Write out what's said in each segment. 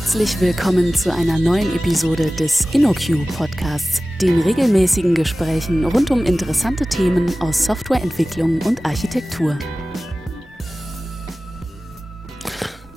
Herzlich willkommen zu einer neuen Episode des InnoQ Podcasts, den regelmäßigen Gesprächen rund um interessante Themen aus Softwareentwicklung und Architektur.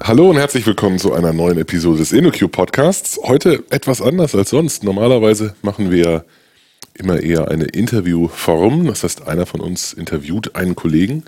Hallo und herzlich willkommen zu einer neuen Episode des InnoQ Podcasts. Heute etwas anders als sonst. Normalerweise machen wir immer eher eine Interviewform. Das heißt, einer von uns interviewt einen Kollegen.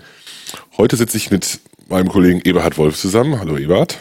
Heute sitze ich mit meinem Kollegen Eberhard Wolf zusammen. Hallo Eberhard.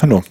Hallo.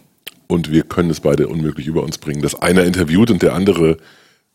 Und wir können es beide unmöglich über uns bringen, dass einer interviewt und der andere,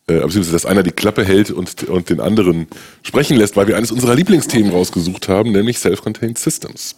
äh, beziehungsweise dass einer die Klappe hält und, und den anderen sprechen lässt, weil wir eines unserer Lieblingsthemen rausgesucht haben, nämlich Self-Contained Systems.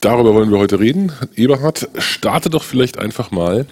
Darüber wollen wir heute reden. Eberhard, starte doch vielleicht einfach mal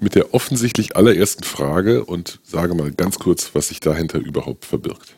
mit der offensichtlich allerersten Frage und sage mal ganz kurz, was sich dahinter überhaupt verbirgt.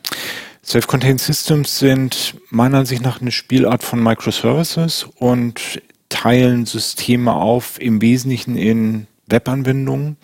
Self-Contained Systems sind meiner Ansicht nach eine Spielart von Microservices und teilen Systeme auf, im Wesentlichen in Webanwendungen.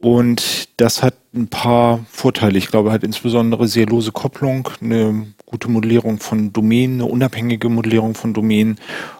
Und das hat ein paar Vorteile. Ich glaube, hat insbesondere sehr lose Kopplung, eine gute Modellierung von Domänen, eine unabhängige Modellierung von Domänen.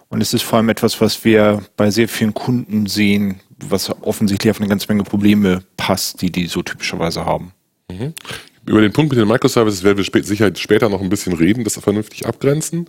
Und es ist vor allem etwas, was wir bei sehr vielen Kunden sehen, was offensichtlich auf eine ganze Menge Probleme passt, die die so typischerweise haben. Mhm. Über den Punkt mit den Microservices werden wir sicher später noch ein bisschen reden, das vernünftig abgrenzen.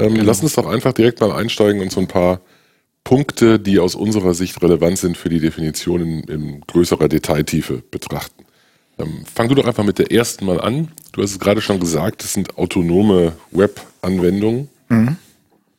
Ähm, genau. Lass uns doch einfach direkt mal einsteigen und so ein paar Punkte, die aus unserer Sicht relevant sind für die Definition in, in größerer Detailtiefe betrachten. Ähm, fang du doch einfach mit der ersten mal an. Du hast es gerade schon gesagt, das sind autonome Web-Anwendungen. Mhm.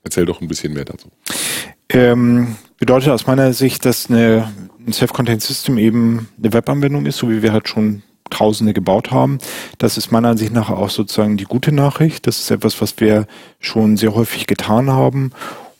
Erzähl doch ein bisschen mehr dazu. Ähm, bedeutet aus meiner Sicht, dass eine, ein Self-Contained System eben eine Webanwendung ist, so wie wir halt schon Tausende gebaut haben. Das ist meiner Ansicht nach auch sozusagen die gute Nachricht. Das ist etwas, was wir schon sehr häufig getan haben.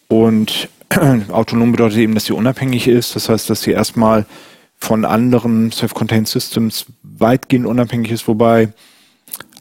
Und autonom bedeutet eben, dass sie unabhängig ist. Das heißt, dass sie erstmal von anderen Self-Contained Systems weitgehend unabhängig ist, wobei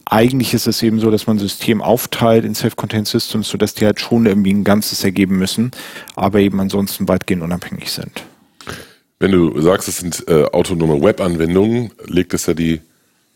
eigentlich ist es eben so, dass man System aufteilt in Self-Contained Systems, sodass die halt schon irgendwie ein Ganzes ergeben müssen, aber eben ansonsten weitgehend unabhängig sind. Wenn du sagst, es sind äh, autonome Web-Anwendungen, legt es ja die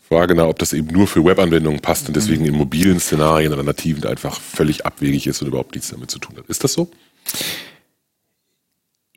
Frage nahe, ob das eben nur für Web-Anwendungen passt und deswegen in mobilen Szenarien oder nativen einfach völlig abwegig ist und überhaupt nichts damit zu tun hat. Ist das so?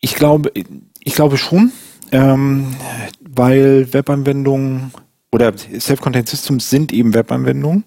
Ich glaube, ich glaube schon, ähm, weil Webanwendungen oder Self-Contained Systems sind eben Webanwendungen.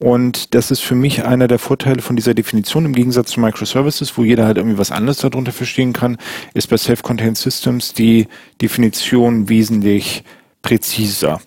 Und das ist für mich einer der Vorteile von dieser Definition im Gegensatz zu Microservices, wo jeder halt irgendwie was anderes darunter verstehen kann, ist bei Self-Contained Systems die Definition wesentlich präziser.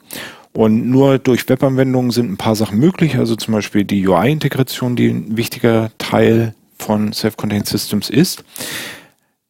Und nur durch Webanwendungen sind ein paar Sachen möglich, also zum Beispiel die UI-Integration, die ein wichtiger Teil von Self-Contained Systems ist.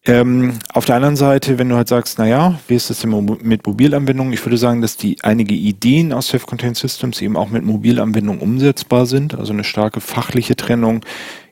Ähm, auf der anderen Seite, wenn du halt sagst, naja, wie ist das denn mit Mobilanwendungen? Ich würde sagen, dass die einige Ideen aus Self-Contained Systems eben auch mit Mobilanwendungen umsetzbar sind. Also eine starke fachliche Trennung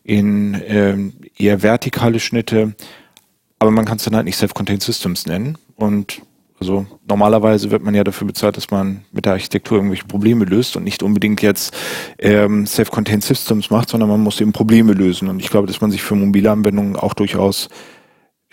in ähm, eher vertikale Schnitte. Aber man kann es dann halt nicht Self-Contained Systems nennen. Und also normalerweise wird man ja dafür bezahlt, dass man mit der Architektur irgendwelche Probleme löst und nicht unbedingt jetzt ähm, Self-Contained Systems macht, sondern man muss eben Probleme lösen. Und ich glaube, dass man sich für mobile Anwendungen auch durchaus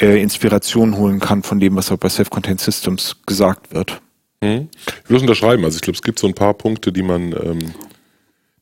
äh, Inspiration holen kann von dem, was auch bei Self-Contained Systems gesagt wird. Mhm. Ich würde es unterschreiben. Also ich glaube, es gibt so ein paar Punkte, die man, ähm,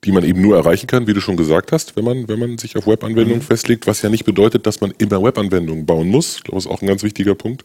die man eben nur erreichen kann, wie du schon gesagt hast, wenn man, wenn man sich auf Webanwendungen mhm. festlegt, was ja nicht bedeutet, dass man immer Webanwendungen bauen muss. Ich glaube, das ist auch ein ganz wichtiger Punkt.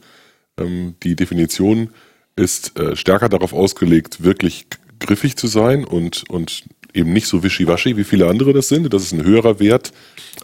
Ähm, die Definition ist äh, stärker darauf ausgelegt, wirklich griffig zu sein und, und eben nicht so wischiwaschi, wie viele andere das sind. Das ist ein höherer Wert,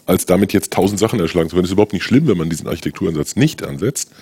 als damit jetzt tausend Sachen erschlagen zu können. Das ist überhaupt nicht schlimm, wenn man diesen Architekturansatz nicht ansetzt.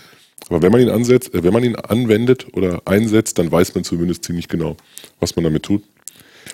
Aber wenn man ihn ansetzt, äh, wenn man ihn anwendet oder einsetzt, dann weiß man zumindest ziemlich genau, was man damit tut.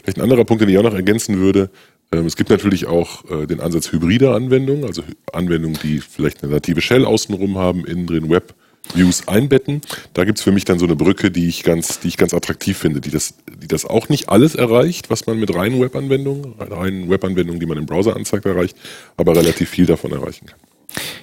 Vielleicht ein anderer Punkt, den ich auch noch ergänzen würde. Ähm, es gibt natürlich auch äh, den Ansatz hybrider Anwendungen, also Anwendungen, die vielleicht eine native Shell außenrum haben, innen drin Web Views einbetten. Da gibt's für mich dann so eine Brücke, die ich ganz, die ich ganz attraktiv finde, die das, die das auch nicht alles erreicht, was man mit reinen Webanwendungen, reinen Webanwendungen, die man im Browser anzeigt, erreicht, aber relativ viel davon erreichen kann.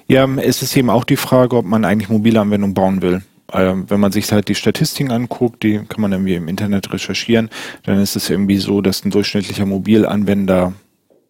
Ja, es ist eben auch die Frage, ob man eigentlich mobile Anwendungen bauen will. Ähm, wenn man sich halt die Statistiken anguckt, die kann man irgendwie im Internet recherchieren, dann ist es irgendwie so, dass ein durchschnittlicher Mobilanwender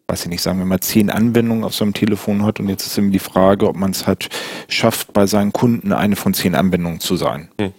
weiß ich nicht, sagen wir mal, zehn Anwendungen auf seinem Telefon hat und jetzt ist eben die Frage, ob man es halt schafft, bei seinen Kunden eine von zehn Anwendungen zu sein. Hm.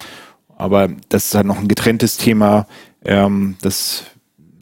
Aber das ist halt noch ein getrenntes Thema. Ähm, das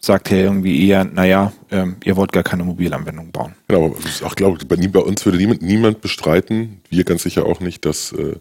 sagt er irgendwie eher, naja, ähm, ihr wollt gar keine Mobilanwendung bauen. Genau, aber auch glaube bei, bei uns würde niemand, niemand bestreiten, wir ganz sicher auch nicht, dass äh,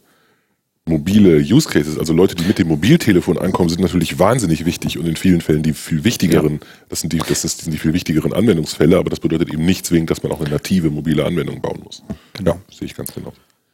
mobile Use Cases, also Leute, die mit dem Mobiltelefon ankommen, sind natürlich wahnsinnig wichtig und in vielen Fällen die viel wichtigeren, ja. das, sind die, das sind die viel wichtigeren Anwendungsfälle, aber das bedeutet eben nicht zwingend, dass man auch eine native mobile Anwendung bauen muss. Genau. Ja, sehe ich ganz genau.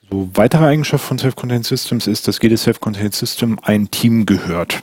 So, weitere Eigenschaft von Self-Contained Systems ist, dass jedes Self-Contained System ein Team gehört.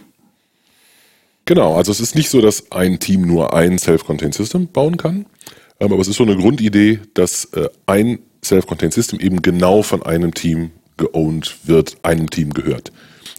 Genau, also es ist nicht so, dass ein Team nur ein Self-Contained System bauen kann, ähm, aber es ist so eine Grundidee, dass äh, ein Self-Contained System eben genau von einem Team geowned wird, einem Team gehört.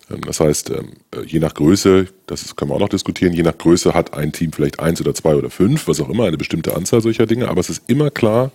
Ähm, das heißt, ähm, äh, je nach Größe, das können wir auch noch diskutieren, je nach Größe hat ein Team vielleicht eins oder zwei oder fünf, was auch immer, eine bestimmte Anzahl solcher Dinge, aber es ist immer klar,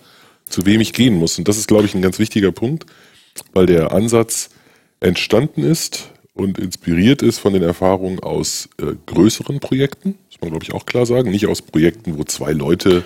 zu wem ich gehen muss. Und das ist, glaube ich, ein ganz wichtiger Punkt, weil der Ansatz entstanden ist und inspiriert ist von den Erfahrungen aus äh, größeren Projekten, muss man, glaube ich, auch klar sagen, nicht aus Projekten, wo zwei Leute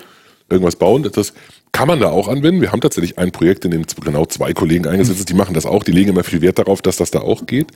irgendwas bauen. Das kann man da auch anwenden. Wir haben tatsächlich ein Projekt, in dem genau zwei Kollegen eingesetzt sind. Die machen das auch. Die legen immer viel Wert darauf, dass das da auch geht.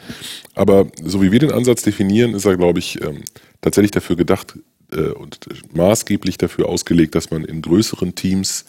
Aber so wie wir den Ansatz definieren, ist er, glaube ich, ähm, tatsächlich dafür gedacht äh, und maßgeblich dafür ausgelegt, dass man in größeren Teams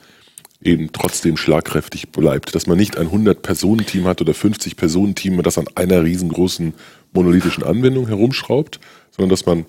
eben trotzdem schlagkräftig bleibt. Dass man nicht ein 100-Personen-Team hat oder 50-Personen-Team, das an einer riesengroßen monolithischen Anwendung herumschraubt, sondern dass man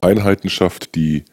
Einheiten schafft, die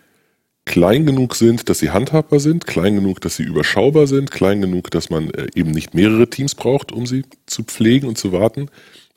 klein genug sind, dass sie handhabbar sind, klein genug, dass sie überschaubar sind, klein genug, dass man äh, eben nicht mehrere Teams braucht, um sie zu pflegen und zu warten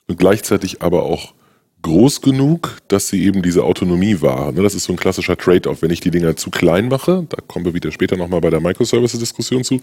und gleichzeitig aber auch groß genug, dass sie eben diese Autonomie wahren. Ne, das ist so ein klassischer Trade-off. Wenn ich die Dinger zu klein mache, da kommen wir wieder später nochmal bei der Microservices-Diskussion zu,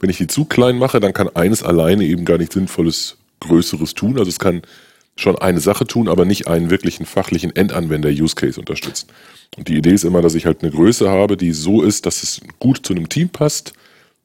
wenn ich die zu klein mache, dann kann eines alleine eben gar nichts Sinnvolles Größeres tun. Also es kann schon eine Sache tun, aber nicht einen wirklichen fachlichen Endanwender-Use-Case unterstützen. Und die Idee ist immer, dass ich halt eine Größe habe, die so ist, dass es gut zu einem Team passt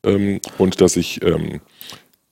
ähm, und dass ich ähm,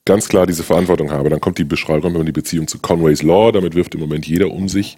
ganz klar diese Verantwortung habe. Dann kommt die Beschreibung, kommt die Beziehung zu Conway's Law. Damit wirft im Moment jeder um sich,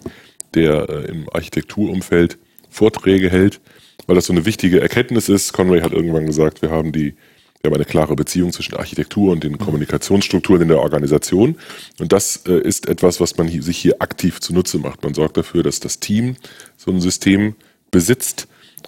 der äh, im Architekturumfeld Vorträge hält, weil das so eine wichtige Erkenntnis ist. Conway hat irgendwann gesagt, wir haben die wir haben eine klare Beziehung zwischen Architektur und den Kommunikationsstrukturen in der Organisation. Und das äh, ist etwas, was man sich hier aktiv zunutze macht. Man sorgt dafür, dass das Team so ein System besitzt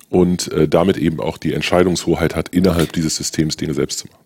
und äh, damit eben auch die Entscheidungshoheit hat, innerhalb dieses Systems Dinge selbst zu machen.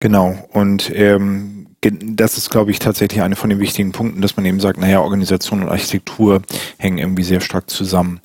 Genau, und ähm, das ist, glaube ich, tatsächlich eine von den wichtigen Punkten, dass man eben sagt, naja, Organisation und Architektur hängen irgendwie sehr stark zusammen.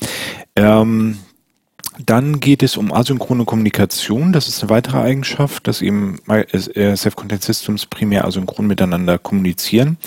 Ähm, dann geht es um asynchrone Kommunikation. Das ist eine weitere Eigenschaft, dass eben äh, Self-Content Systems primär asynchron miteinander kommunizieren.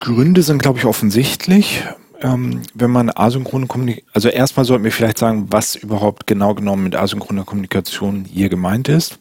Gründe sind, glaube ich, offensichtlich. Ähm, wenn man asynchrone Kommunikation, also erstmal sollten wir vielleicht sagen, was überhaupt genau genommen mit asynchroner Kommunikation hier gemeint ist.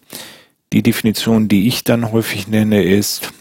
Die Definition, die ich dann häufig nenne, ist,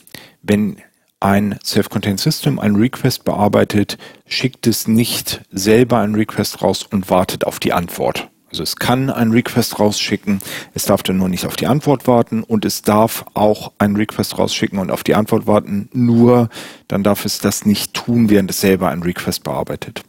wenn ein Self-Contained System ein Request bearbeitet, schickt es nicht selber einen Request raus und wartet auf die Antwort. Also es kann einen Request rausschicken, es darf dann nur nicht auf die Antwort warten und es darf auch einen Request rausschicken und auf die Antwort warten, nur dann darf es das nicht tun, während es selber einen Request bearbeitet.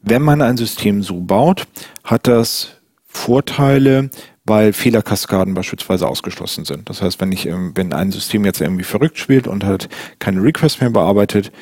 Wenn man ein System so baut, hat das Vorteile, weil Fehlerkaskaden beispielsweise ausgeschlossen sind. Das heißt, wenn ich, ähm, wenn ein System jetzt irgendwie verrückt spielt und halt keine Requests mehr bearbeitet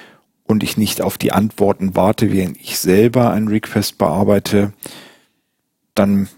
und ich nicht auf die Antworten warte, während ich selber einen Request bearbeite, dann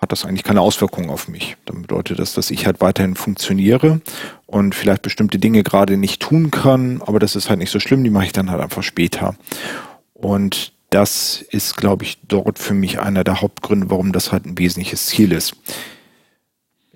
hat das eigentlich keine Auswirkungen auf mich. Dann bedeutet das, dass ich halt weiterhin funktioniere und vielleicht bestimmte Dinge gerade nicht tun kann, aber das ist halt nicht so schlimm, die mache ich dann halt einfach später. Und das ist, glaube ich, dort für mich einer der Hauptgründe, warum das halt ein wesentliches Ziel ist.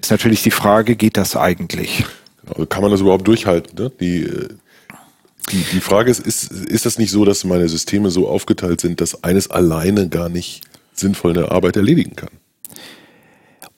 Ist natürlich die Frage, geht das eigentlich? Also kann man das überhaupt durchhalten? Ne? Die, äh, die, die Frage ist, ist, ist das nicht so, dass meine Systeme so aufgeteilt sind, dass eines alleine gar nicht sinnvoll eine Arbeit erledigen kann?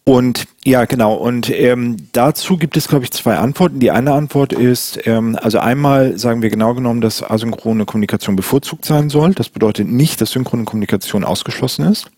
Und ja, genau. Und ähm, dazu gibt es, glaube ich, zwei Antworten. Die eine Antwort ist, ähm, also einmal sagen wir genau genommen, dass asynchrone Kommunikation bevorzugt sein soll. Das bedeutet nicht, dass synchrone Kommunikation ausgeschlossen ist.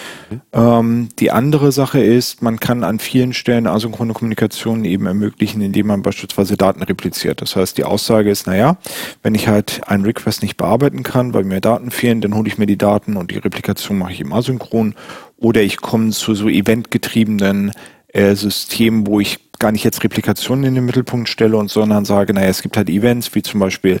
Ähm, die andere Sache ist, man kann an vielen Stellen asynchrone Kommunikation eben ermöglichen, indem man beispielsweise Daten repliziert. Das heißt, die Aussage ist, naja, wenn ich halt einen Request nicht bearbeiten kann, weil mir Daten fehlen, dann hole ich mir die Daten und die Replikation mache ich im asynchron oder ich komme zu so eventgetriebenen äh, Systemen, wo ich gar nicht jetzt Replikationen in den Mittelpunkt stelle und sondern sage, naja, es gibt halt Events, wie zum Beispiel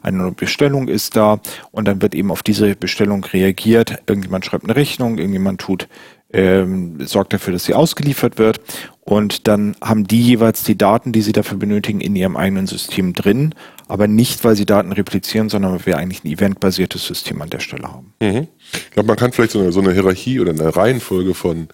eine Bestellung ist da und dann wird eben auf diese Bestellung reagiert. Irgendjemand schreibt eine Rechnung, irgendjemand tut, ähm, sorgt dafür, dass sie ausgeliefert wird und dann haben die jeweils die Daten, die sie dafür benötigen, in ihrem eigenen System drin, aber nicht, weil sie Daten replizieren, sondern weil wir eigentlich ein eventbasiertes System an der Stelle haben. Mhm. Ich glaube, man kann vielleicht so eine, so eine Hierarchie oder eine Reihenfolge von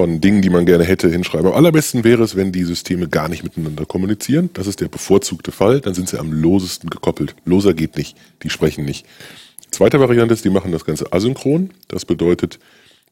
von Dingen, die man gerne hätte, hinschreiben. Am allerbesten wäre es, wenn die Systeme gar nicht miteinander kommunizieren. Das ist der bevorzugte Fall. Dann sind sie am losesten gekoppelt. Loser geht nicht. Die sprechen nicht. Zweite Variante ist, die machen das Ganze asynchron. Das bedeutet,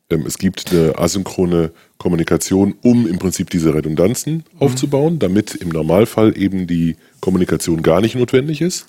ähm, es gibt eine asynchrone Kommunikation, um im Prinzip diese Redundanzen mhm. aufzubauen, damit im Normalfall eben die Kommunikation gar nicht notwendig ist.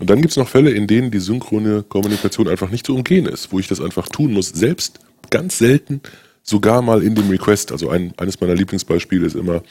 Und dann gibt es noch Fälle, in denen die synchrone Kommunikation einfach nicht zu umgehen ist, wo ich das einfach tun muss, selbst ganz selten sogar mal in dem Request, also ein, eines meiner Lieblingsbeispiele ist immer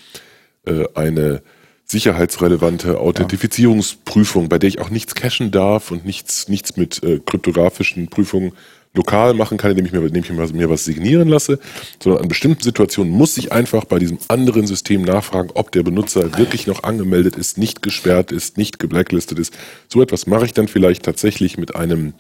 äh, eine sicherheitsrelevante Authentifizierungsprüfung, bei der ich auch nichts cachen darf und nichts, nichts mit äh, kryptografischen Prüfungen lokal machen kann, indem ich mir, indem ich mir, mir was signieren lasse, sondern an bestimmten Situationen muss ich einfach bei diesem anderen System nachfragen, ob der Benutzer wirklich noch angemeldet ist, nicht gesperrt ist, nicht geblacklistet ist. So etwas mache ich dann vielleicht tatsächlich mit einem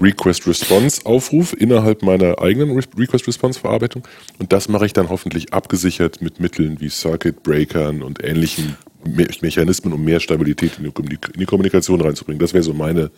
Request-Response-Aufruf innerhalb meiner eigenen Request-Response-Verarbeitung. Und das mache ich dann hoffentlich abgesichert mit Mitteln wie Circuit-Breakern und ähnlichen Me Mechanismen, um mehr Stabilität in die, in die Kommunikation reinzubringen. Das wäre so meine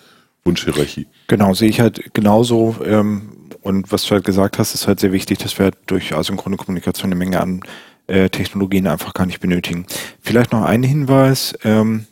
Wunschhierarchie. Genau, sehe ich halt genauso. Ähm, und was du halt gesagt hast, ist halt sehr wichtig, dass wir halt durch asynchrone Kommunikation eine Menge an äh, Technologien einfach gar nicht benötigen. Vielleicht noch ein Hinweis. Ähm,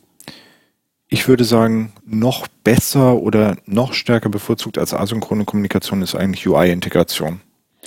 ich würde sagen, noch besser oder noch stärker bevorzugt als asynchrone Kommunikation ist eigentlich UI-Integration.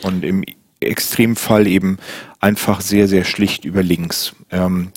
Und im Extremfall eben einfach sehr, sehr schlicht über Links. Ähm,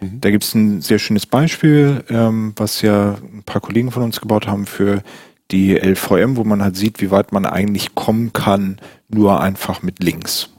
mhm. Da gibt es ein sehr schönes Beispiel, ähm, was ja ein paar Kollegen von uns gebaut haben für die LVM, wo man halt sieht, wie weit man eigentlich kommen kann, nur einfach mit Links.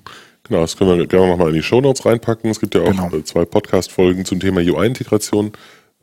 Genau, das können wir gerne nochmal in die Show Notes reinpacken. Es gibt ja auch genau. Äh, zwei Podcast-Folgen zum Thema UI-Integration.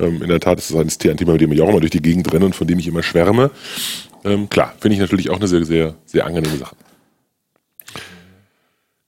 Ähm, in der Tat ist es ein Thema, mit dem ich auch immer durch die Gegend renne und von dem ich immer schwärme. Ähm, klar, finde ich natürlich auch eine sehr, sehr, sehr angenehme Sache.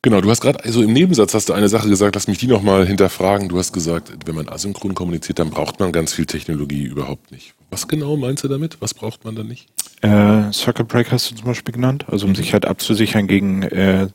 Genau, du hast gerade, also im Nebensatz hast du eine Sache gesagt, lass mich die nochmal hinterfragen. Du hast gesagt, wenn man asynchron kommuniziert, dann braucht man ganz viel Technologie überhaupt nicht. Was genau meinst du damit? Was braucht man dann nicht? Äh, Circuit Break hast du zum Beispiel genannt, also um mhm. sich halt abzusichern gegen, äh,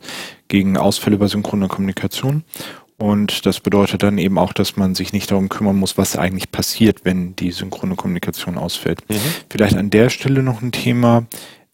gegen Ausfälle bei synchroner Kommunikation. Und das bedeutet dann eben auch, dass man sich nicht darum kümmern muss, was eigentlich passiert, wenn die synchrone Kommunikation ausfällt. Mhm. Vielleicht an der Stelle noch ein Thema.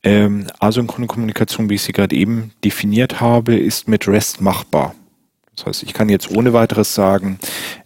Ähm, asynchrone Kommunikation, wie ich sie gerade eben definiert habe, ist mit REST machbar. Das heißt, ich kann jetzt ohne weiteres sagen,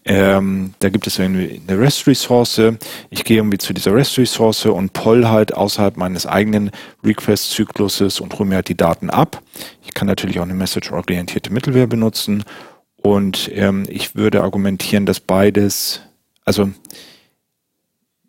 ähm, da gibt es eine REST-Ressource, ich gehe irgendwie zu dieser REST-Ressource und poll halt außerhalb meines eigenen Request-Zykluses und hole mir halt die Daten ab. Ich kann natürlich auch eine message-orientierte Mittelwehr benutzen und ähm, ich würde argumentieren, dass beides, also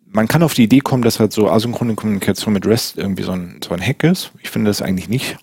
man kann auf die Idee kommen, dass halt so asynchrone Kommunikation mit REST irgendwie so ein, so ein Hack ist. Ich finde das eigentlich nicht.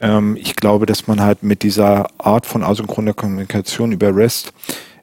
Ähm, ich glaube, dass man halt mit dieser Art von asynchroner Kommunikation über REST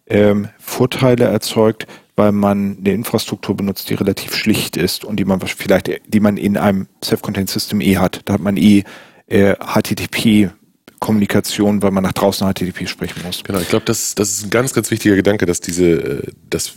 ähm, Vorteile erzeugt, weil man eine Infrastruktur benutzt, die relativ schlicht ist und die man vielleicht, die man in einem Self-Contained System eh hat. Da hat man eh äh, HTTP Kommunikation, weil man nach draußen HTTP sprechen muss. Genau, ich glaube, das, das ist ein ganz, ganz wichtiger Gedanke, dass diese, äh, dass,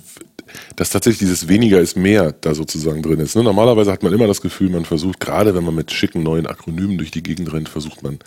dass tatsächlich dieses weniger ist mehr da sozusagen drin ist. Ne? Normalerweise hat man immer das Gefühl, man versucht, gerade wenn man mit schicken neuen Akronymen durch die Gegend rennt, versucht man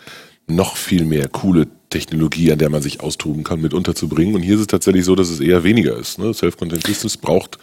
noch viel mehr coole Technologie, an der man sich austoben kann, mit unterzubringen. Und hier ist es tatsächlich so, dass es eher weniger ist. Ne? Self-Content Systems braucht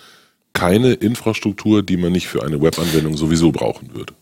keine Infrastruktur, die man nicht für eine Webanwendung sowieso brauchen würde.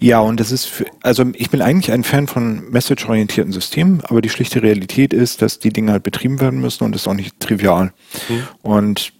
Ja, und das ist, für, also ich bin eigentlich ein Fan von message-orientierten Systemen, aber die schlichte Realität ist, dass die Dinge halt betrieben werden müssen und das ist auch nicht trivial. Mhm. Und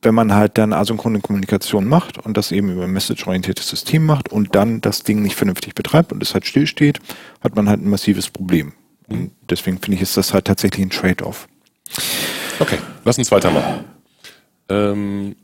wenn man halt dann asynchrone Kommunikation macht und das eben über ein message-orientiertes System macht und dann das Ding nicht vernünftig betreibt und es halt stillsteht, hat man halt ein massives Problem. Und mhm. deswegen finde ich, ist das halt tatsächlich ein Trade-off. Okay, lass uns weitermachen. Ähm,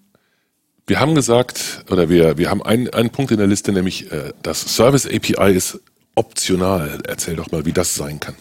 wir haben gesagt, oder wir, wir haben einen, einen Punkt in der Liste, nämlich äh, das Service API ist optional. Erzähl doch mal, wie das sein kann.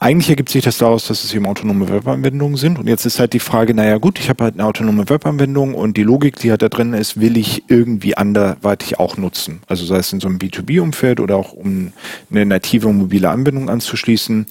Eigentlich ergibt sich das daraus, dass es eben autonome Webanwendungen sind. Und jetzt ist halt die Frage, naja gut, ich habe halt eine autonome Webanwendung und die Logik, die halt da drin ist, will ich irgendwie anderweitig auch nutzen. Also sei es in so einem B2B-Umfeld oder auch um eine native mobile Anbindung anzuschließen.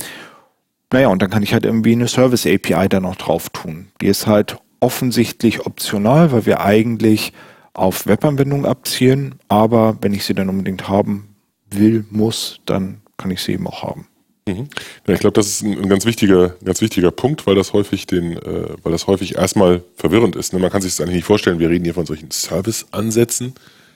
naja, und dann kann ich halt irgendwie eine Service API da noch drauf tun. Die ist halt offensichtlich optional, weil wir eigentlich auf Webanwendungen abzielen, aber wenn ich sie dann unbedingt haben will, muss, dann kann ich sie eben auch haben. Mhm. Ja, ich glaube, das ist ein, ein, ganz wichtiger, ganz wichtiger Punkt, weil das häufig den, äh, weil das häufig erstmal verwirrend ist. Ne? Man kann sich das eigentlich nicht vorstellen. Wir reden hier von solchen Service-Ansätzen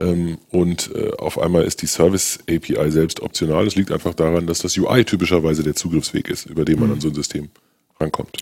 ähm, und äh, auf einmal ist die Service API selbst optional. Es liegt einfach daran, dass das UI typischerweise der Zugriffsweg ist, über den man mhm. an so ein System rankommt.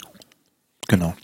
Genau.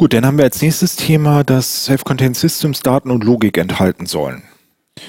Gut, dann haben wir als nächstes Thema, dass Self-Contained Systems Daten und Logik enthalten sollen.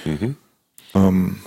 Mhm. Ähm,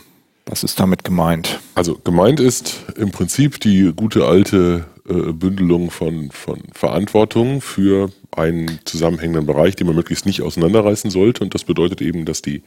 was ist damit gemeint? Also gemeint ist im Prinzip die gute alte äh, Bündelung von, von Verantwortung für einen zusammenhängenden Bereich, den man möglichst nicht auseinanderreißen sollte. Und das bedeutet eben, dass die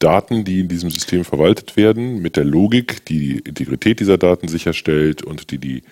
Daten, die in diesem System verwaltet werden, mit der Logik, die die Integrität dieser Daten sicherstellt und die die,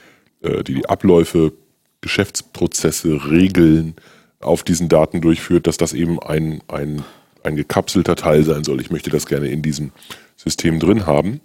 äh, die, die Abläufe, Geschäftsprozesse, Regeln auf diesen Daten durchführt, dass das eben ein, ein, ein gekapselter Teil sein soll. Ich möchte das gerne in diesem System drin haben.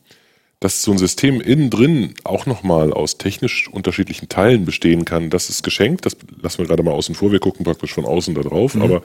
Dass so ein System innen drin auch nochmal aus technisch unterschiedlichen Teilen bestehen kann, das ist geschenkt. Das lassen wir gerade mal außen vor. Wir gucken praktisch von außen da drauf. Mhm. Aber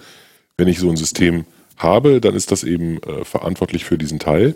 wenn ich so ein System habe, dann ist das eben äh, verantwortlich für diesen Teil.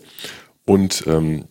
Und ähm,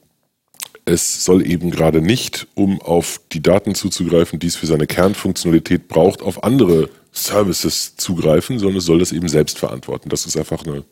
es soll eben gerade nicht, um auf die Daten zuzugreifen, die es für seine Kernfunktionalität braucht, auf andere Services zugreifen, sondern es soll das eben selbst verantworten. Das ist einfach eine,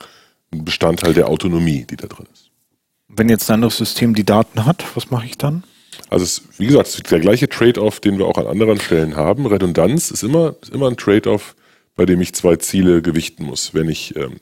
ein Bestandteil der Autonomie, die da drin ist. Wenn jetzt ein anderes System die Daten hat, was mache ich dann? Also es, wie gesagt, es ist der gleiche Trade-off, den wir auch an anderen Stellen haben. Redundanz ist immer, ist immer ein Trade-off, bei dem ich zwei Ziele gewichten muss. Wenn ich ähm,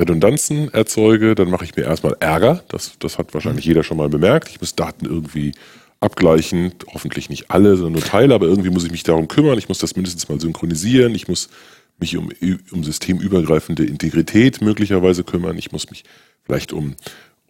Redundanzen erzeuge, dann mache ich mir erstmal Ärger. Das, das hat wahrscheinlich jeder schon mal bemerkt. Ich muss Daten irgendwie abgleichen, hoffentlich nicht alle, sondern nur Teile, aber irgendwie muss ich mich darum kümmern. Ich muss das mindestens mal synchronisieren. Ich muss mich um, um systemübergreifende Integrität möglicherweise kümmern. Ich muss mich vielleicht um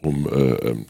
um äh, ähm,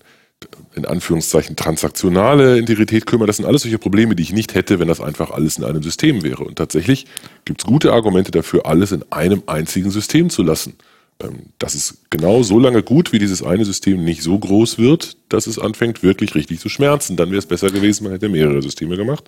in Anführungszeichen transaktionale Integrität kümmern. Das sind alles solche Probleme, die ich nicht hätte, wenn das einfach alles in einem System wäre. Und tatsächlich gibt es gute Argumente dafür, alles in einem einzigen System zu lassen. Ähm, das ist genau so lange gut, wie dieses eine System nicht so groß wird, dass es anfängt wirklich richtig zu schmerzen. Dann wäre es besser gewesen, man hätte mehrere Systeme gemacht.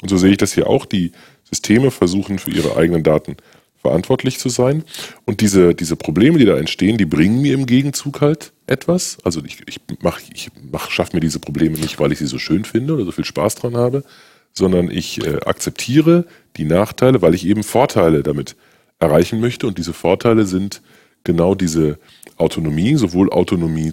Und so sehe ich das hier auch. Die Systeme versuchen für ihre eigenen Daten verantwortlich zu sein. Und diese, diese Probleme, die da entstehen, die bringen mir im Gegenzug halt etwas. Also ich, ich mach, ich mach, schaffe mir diese Probleme nicht, weil ich sie so schön finde oder so viel Spaß dran habe, sondern ich äh, akzeptiere die Nachteile, weil ich eben Vorteile damit erreichen möchte. Und diese Vorteile sind genau diese Autonomie, sowohl Autonomie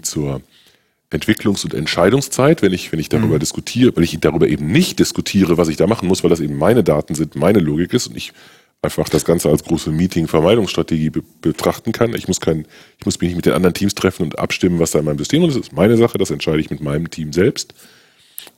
zur Entwicklungs- und Entscheidungszeit, wenn ich, wenn ich darüber mhm. diskutiere, weil ich darüber eben nicht diskutiere, was ich da machen muss, weil das eben meine Daten sind, meine Logik ist und ich einfach das Ganze als große Meeting-Vermeidungsstrategie be betrachten kann. Ich muss, kein, ich muss mich nicht mit den anderen Teams treffen und abstimmen, was da in meinem System ist. Das ist meine Sache, das entscheide ich mit meinem Team selbst.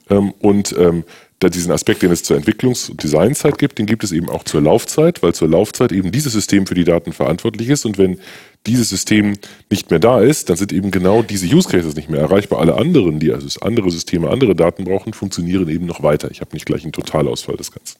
Ähm, und ähm, da diesen Aspekt, den es zur Entwicklungs- und Designzeit gibt, den gibt es eben auch zur Laufzeit, weil zur Laufzeit eben dieses System für die Daten verantwortlich ist. Und wenn dieses System nicht mehr da ist, dann sind eben genau diese Use Cases nicht mehr erreichbar. Alle anderen, die also andere Systeme, andere Daten brauchen, funktionieren eben noch weiter. Ich habe nicht gleich einen Totalausfall des Ganzen.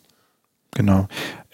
Genau.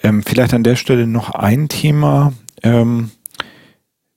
Ähm, vielleicht an der Stelle noch ein Thema. Ähm,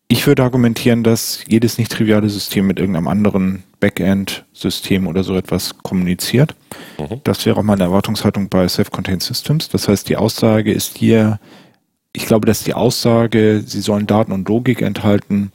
ich würde argumentieren, dass jedes nicht triviale System mit irgendeinem anderen Backend-System oder so etwas kommuniziert. Mhm. Das wäre auch meine Erwartungshaltung bei Self-Contained Systems. Das heißt, die Aussage ist hier, ich glaube, dass die Aussage, sie sollen Daten und Logik enthalten,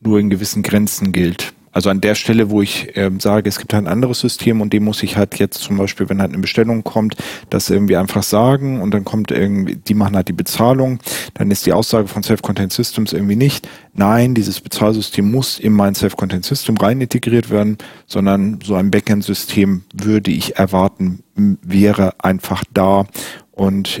nur in gewissen Grenzen gilt. Also an der Stelle, wo ich ähm, sage, es gibt halt ein anderes System und dem muss ich halt jetzt zum Beispiel, wenn halt eine Bestellung kommt, das irgendwie einfach sagen und dann kommt irgendwie, die machen halt die Bezahlung, dann ist die Aussage von Self-Contained Systems irgendwie nicht, nein, dieses Bezahlsystem muss in mein Self-Contained System rein integriert werden, sondern so ein Backend-System würde ich erwarten, wäre einfach da und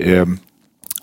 ähm,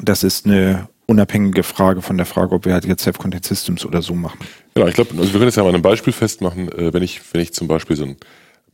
das ist eine unabhängige Frage von der Frage, ob wir halt jetzt Self-Contained Systems oder so machen. Genau, ich glaube, also wir können das ja mal an einem Beispiel festmachen, äh, wenn ich, wenn ich zum Beispiel so ein,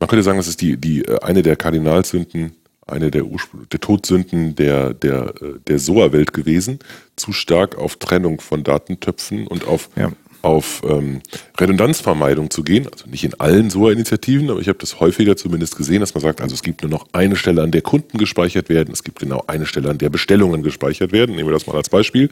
man könnte sagen, das ist die, die, äh, eine der Kardinalsünden, eine der, Urspr der Todsünden der, der, äh, der SOA-Welt gewesen, zu stark auf Trennung von Datentöpfen und auf, ja. auf ähm, Redundanzvermeidung zu gehen. Also nicht in allen SOA-Initiativen, aber ich habe das häufiger zumindest gesehen, dass man sagt, also es gibt nur noch eine Stelle, an der Kunden gespeichert werden, es gibt genau eine Stelle, an der Bestellungen gespeichert werden. Nehmen wir das mal als Beispiel.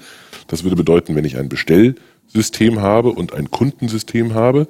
Das würde bedeuten, wenn ich ein Bestell System habe und ein Kundensystem habe,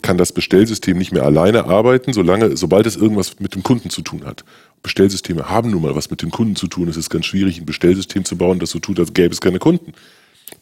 kann das Bestellsystem nicht mehr alleine arbeiten, solange, sobald es irgendwas mit dem Kunden zu tun hat. Bestellsysteme haben nun mal was mit dem Kunden zu tun. Es ist ganz schwierig, ein Bestellsystem zu bauen, das so tut, als gäbe es keine Kunden.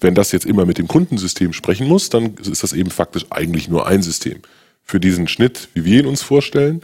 Wenn das jetzt immer mit dem Kundensystem sprechen muss, dann ist das eben faktisch eigentlich nur ein System. Für diesen Schnitt, wie wir ihn uns vorstellen,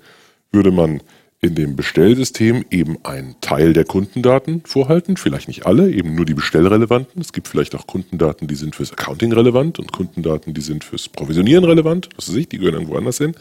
würde man in dem Bestellsystem eben einen Teil der Kundendaten vorhalten, vielleicht nicht alle, eben nur die bestellrelevanten. Es gibt vielleicht auch Kundendaten, die sind fürs Accounting relevant und Kundendaten, die sind fürs Provisionieren relevant. Was weiß ich, die gehören irgendwo anders hin.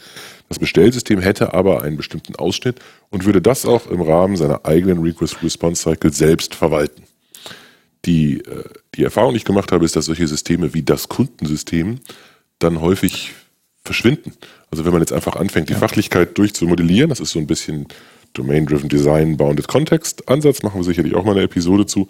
Das Bestellsystem hätte aber einen bestimmten Ausschnitt und würde das auch im Rahmen seiner eigenen Request-Response-Cycle selbst verwalten. Die, äh, die Erfahrung, die ich gemacht habe, ist, dass solche Systeme wie das Kundensystem dann häufig verschwinden. Also wenn man jetzt einfach anfängt, die ja. Fachlichkeit durchzumodellieren, das ist so ein bisschen Domain-Driven Design, Bounded Context Ansatz, machen wir sicherlich auch mal eine Episode zu,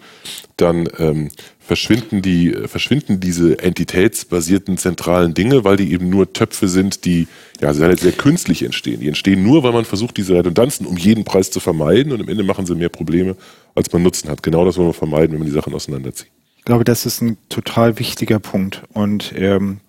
dann ähm, verschwinden die, verschwinden diese entitätsbasierten zentralen Dinge, weil die eben nur Töpfe sind, die ja sehr, sehr künstlich entstehen. Die entstehen nur, weil man versucht, diese Redundanzen um jeden Preis zu vermeiden und am Ende machen sie mehr Probleme, als man Nutzen hat. Genau das wollen wir vermeiden, wenn man die Sachen auseinanderzieht. Ich glaube, das ist ein total wichtiger Punkt. Und ähm,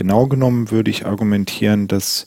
Genau genommen würde ich argumentieren, dass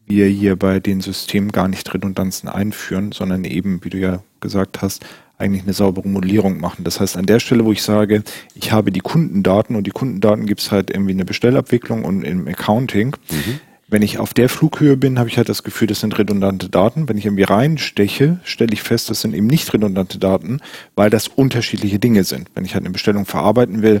wir hier bei den Systemen gar nicht Redundanzen einführen, sondern eben, wie du ja gesagt hast, eigentlich eine saubere Modellierung machen. Das heißt, an der Stelle, wo ich sage, ich habe die Kundendaten und die Kundendaten gibt es halt irgendwie eine Bestellabwicklung und im Accounting, mhm wenn ich auf der Flughöhe bin, habe ich halt das Gefühl, das sind redundante Daten. Wenn ich irgendwie reinsteche, stelle ich fest, das sind eben nicht redundante Daten, weil das unterschiedliche Dinge sind. Wenn ich halt eine Bestellung verarbeiten will,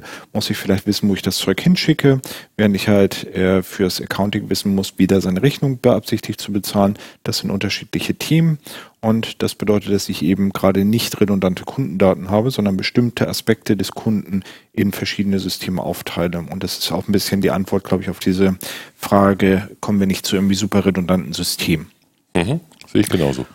muss ich vielleicht wissen, wo ich das Zeug hinschicke, während ich halt äh, fürs Accounting wissen muss, wie da seine Rechnung beabsichtigt zu bezahlen. Das sind unterschiedliche Themen und das bedeutet, dass ich eben gerade nicht redundante Kundendaten habe, sondern bestimmte Aspekte des Kunden in verschiedene Systeme aufteile. Und das ist auch ein bisschen die Antwort, glaube ich, auf diese Frage, kommen wir nicht zu irgendwie super redundanten Systemen? Mhm, sehe ich genauso.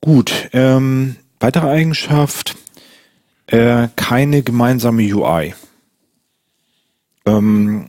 Gut, ähm, weitere Eigenschaft, äh, keine gemeinsame UI. Ähm,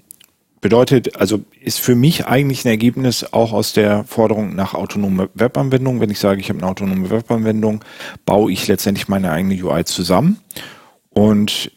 Bedeutet, also ist für mich eigentlich ein Ergebnis auch aus der Forderung nach autonome Webanwendung. Wenn ich sage, ich habe eine autonome Webanwendung, baue ich letztendlich meine eigene UI zusammen. Und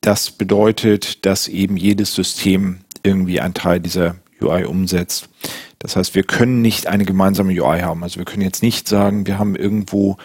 das bedeutet, dass eben jedes System irgendwie einen Teil dieser UI umsetzt. Das heißt, wir können nicht eine gemeinsame UI haben. Also wir können jetzt nicht sagen, wir haben irgendwo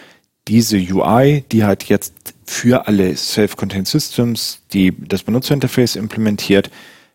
diese UI, die hat jetzt für alle Self-Contained Systems die das Benutzerinterface implementiert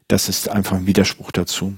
das ist einfach ein Widerspruch dazu.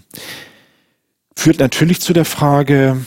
Führt natürlich zu der Frage,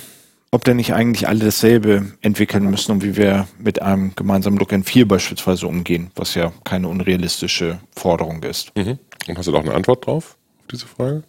ob denn nicht eigentlich alle dasselbe entwickeln müssen und wie wir mit einem gemeinsamen Look and Feel beispielsweise umgehen, was ja keine unrealistische Forderung ist. Mhm. Und hast du da auch eine Antwort drauf, auf diese Frage?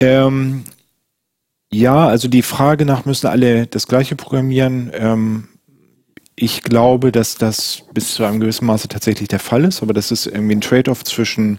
Ähm, ja, also die Frage nach, müssen alle das gleiche programmieren? Ähm, ich glaube, dass das bis zu einem gewissen Maße tatsächlich der Fall ist, aber das ist irgendwie ein Trade-off zwischen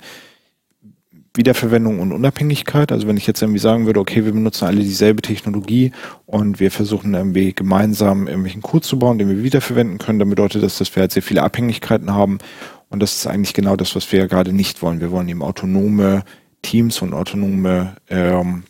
Wiederverwendung und Unabhängigkeit. Also wenn ich jetzt irgendwie sagen würde, okay, wir benutzen alle dieselbe Technologie und wir versuchen irgendwie gemeinsam irgendwelchen Code zu bauen, den wir wiederverwenden können, dann bedeutet das, dass wir halt sehr viele Abhängigkeiten haben. Und das ist eigentlich genau das, was wir ja gerade nicht wollen. Wir wollen eben autonome Teams und autonome ähm,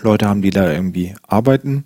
Leute haben, die da irgendwie arbeiten.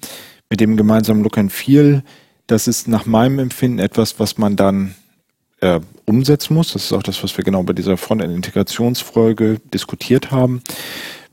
Mit dem gemeinsamen Look and Feel, das ist nach meinem Empfinden etwas, was man dann äh, umsetzen muss. Das ist auch das, was wir genau bei dieser Frontend-Integrationsfolge diskutiert haben.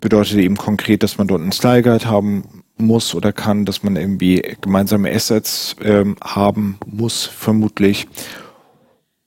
Bedeutet eben konkret, dass man dort einen Style Guide haben muss oder kann, dass man irgendwie gemeinsame Assets ähm, haben muss, vermutlich.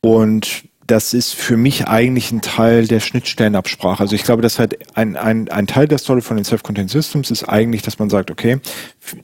Und das ist für mich eigentlich ein Teil der Schnittstellenabsprache. Also ich glaube, dass halt ein, ein, ein Teil der Story von den Self-Contained Systems ist eigentlich, dass man sagt, okay,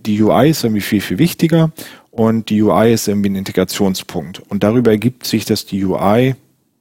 die UI ist irgendwie viel, viel wichtiger und die UI ist irgendwie ein Integrationspunkt. Und darüber ergibt sich, dass die UI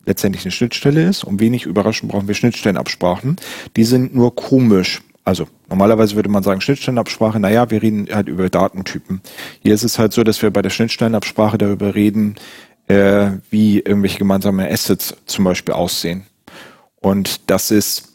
letztendlich eine Schnittstelle ist. Und wenig überraschend brauchen wir Schnittstellenabsprachen. Die sind nur komisch. Also normalerweise würde man sagen Schnittstellenabsprache, naja, wir reden halt über Datentypen. Hier ist es halt so, dass wir bei der Schnittstellenabsprache darüber reden, äh, wie irgendwelche gemeinsamen Assets zum Beispiel aussehen. Und das ist,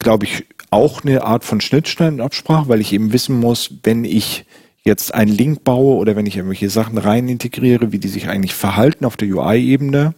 glaube ich, auch eine Art von Schnittstellenabsprache, weil ich eben wissen muss, wenn ich jetzt einen Link baue oder wenn ich irgendwelche Sachen rein integriere, wie die sich eigentlich verhalten auf der UI-Ebene.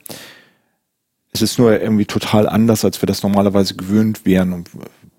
Es ist nur irgendwie total anders, als wir das normalerweise gewöhnt wären und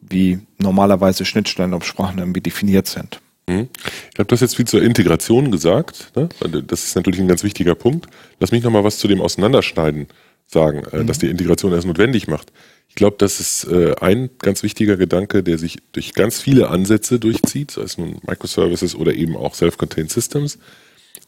wie normalerweise Schnittstellenabsprachen irgendwie definiert sind. Mhm. Ich habe das jetzt viel zur Integration gesagt. Ne? Das ist natürlich ein ganz wichtiger Punkt. Lass mich noch mal was zu dem Auseinanderschneiden sagen, äh, mhm. dass die Integration erst notwendig macht. Ich glaube, das ist äh, ein ganz wichtiger Gedanke, der sich durch ganz viele Ansätze durchzieht, sei es nun Microservices oder eben auch Self-Contained Systems,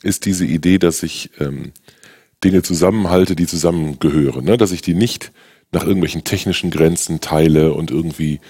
ist diese Idee, dass ich ähm, Dinge zusammenhalte, die zusammengehören, ne? dass ich die nicht nach irgendwelchen technischen Grenzen teile und irgendwie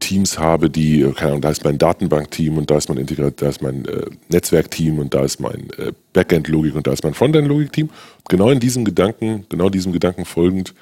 Teams habe, die, äh, keine Ahnung, da ist mein Datenbankteam und da ist mein Integrat, da ist mein äh, Netzwerkteam und da ist mein äh, Backend-Logik und da ist mein Frontend-Logik-Team. Genau in diesem Gedanken, genau diesem Gedanken folgend,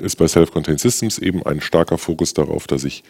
ist bei Self-Contained Systems eben ein starker Fokus darauf, dass ich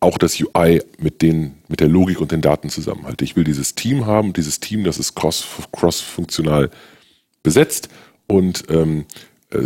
auch das UI mit den, mit der Logik und den Daten zusammenhalte. Ich will dieses Team haben, dieses Team, das ist cross, cross-funktional besetzt und, ähm, äh,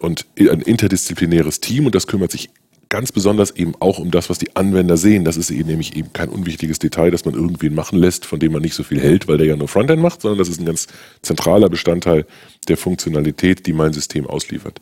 und ein interdisziplinäres Team und das kümmert sich ganz besonders eben auch um das, was die Anwender sehen. Das ist eben nämlich eben kein unwichtiges Detail, das man irgendwen machen lässt, von dem man nicht so viel hält, weil der ja nur Frontend macht, sondern das ist ein ganz zentraler Bestandteil der Funktionalität, die mein System ausliefert.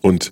Und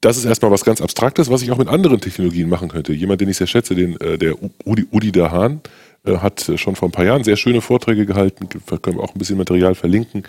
das ist erstmal was ganz Abstraktes, was ich auch mit anderen Technologien machen könnte. Jemand, den ich sehr schätze, den, äh, der Udi, Udi Dahan, äh, hat schon vor ein paar Jahren sehr schöne Vorträge gehalten, können wir auch ein bisschen Material verlinken,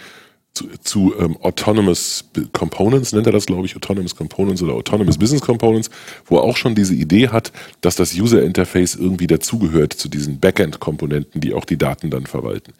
zu, zu ähm, Autonomous Components, nennt er das, glaube ich, Autonomous Components oder Autonomous Business Components, wo er auch schon diese Idee hat, dass das User Interface irgendwie dazugehört zu diesen Backend-Komponenten, die auch die Daten dann verwalten.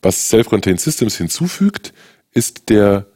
Was Self-Contained Systems hinzufügt, ist der,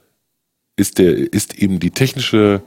ist der, ist eben die technische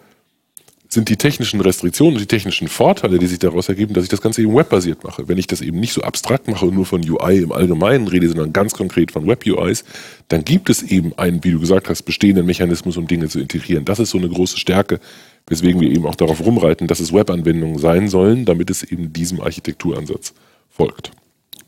sind die technischen Restriktionen und die technischen Vorteile, die sich daraus ergeben, dass ich das Ganze eben webbasiert mache. Wenn ich das eben nicht so abstrakt mache und nur von UI im Allgemeinen rede, sondern ganz konkret von Web-UIs, dann gibt es eben einen, wie du gesagt hast, bestehenden Mechanismus, um Dinge zu integrieren. Das ist so eine große Stärke, weswegen wir eben auch darauf rumreiten, dass es Webanwendungen sein sollen, damit es eben diesem Architekturansatz folgt.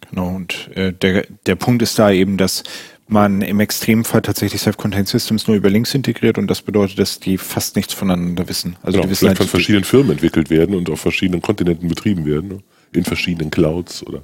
Genau, und äh, der, der Punkt ist da eben, dass man im Extremfall tatsächlich Self-Contained Systems nur über Links integriert und das bedeutet, dass die fast nichts voneinander wissen. Also genau, die wissen vielleicht halt, von verschiedenen Firmen entwickelt werden und auf verschiedenen Kontinenten betrieben werden, ne? in verschiedenen Clouds oder.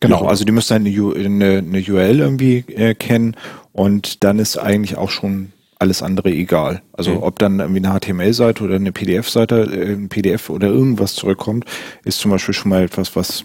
Genau, also die müssen eine, eine, eine URL irgendwie äh, kennen und dann ist eigentlich auch schon alles andere egal. Also mhm. ob dann irgendwie eine HTML-Seite oder eine PDF-Seite, äh, ein PDF oder irgendwas zurückkommt, ist zum Beispiel schon mal etwas, was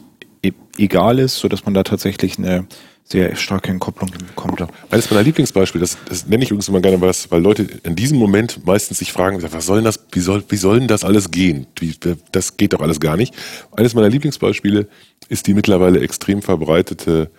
egal ist, so dass man da tatsächlich eine sehr starke Entkopplung hinbekommt. Eines meiner Lieblingsbeispiele, das, das nenne ich übrigens immer gerne, was, weil Leute in diesem Moment meistens sich fragen, was soll das, wie soll, wie soll denn das alles gehen? Wie, das geht doch alles gar nicht. Eines meiner Lieblingsbeispiele ist die mittlerweile extrem verbreitete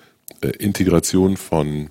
äh, Integration von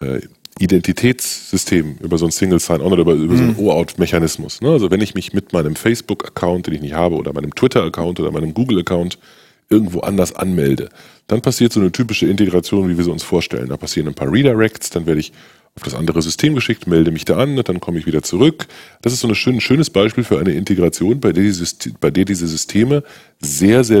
äh, Identitätssystemen über so ein Single Sign-On oder über, über mhm. so einen mhm. OAuth-Mechanismus. Ne? Also wenn ich mich mit meinem Facebook-Account, den ich nicht habe, oder meinem Twitter-Account oder meinem Google-Account irgendwo anders anmelde, dann passiert so eine typische Integration, wie wir sie uns vorstellen. Da passieren ein paar Redirects, dann werde ich auf das andere System geschickt, melde mich da an, dann komme ich wieder zurück. Das ist so ein schön, schönes Beispiel für eine Integration, bei der, die bei der diese Systeme sehr, sehr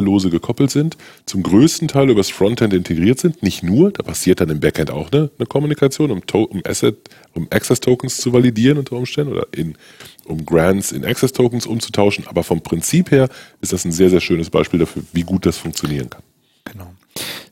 lose gekoppelt sind, zum größten Teil übers Frontend integriert sind. Nicht nur, da passiert dann im Backend auch eine, eine Kommunikation, um, um, Asset, um Access-Tokens zu validieren unter Umständen oder in, um Grants in Access-Tokens umzutauschen. Aber vom Prinzip her ist das ein sehr, sehr schönes Beispiel dafür, wie gut das funktionieren kann. Genau.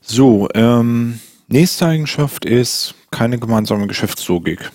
So, ähm, nächste Eigenschaft ist keine gemeinsame Geschäftslogik.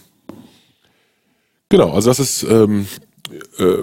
Genau, also das ist, ähm, äh,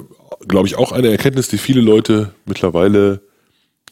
glaube ich, auch eine Erkenntnis, die viele Leute mittlerweile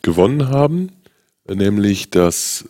gewonnen haben, nämlich dass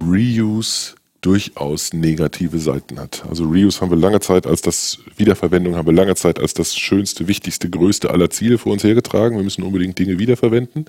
Reuse durchaus negative Seiten hat. Also Reuse haben wir lange Zeit als das Wiederverwendung haben wir lange Zeit als das schönste, wichtigste, größte aller Ziele vor uns hergetragen. Wir müssen unbedingt Dinge wiederverwenden.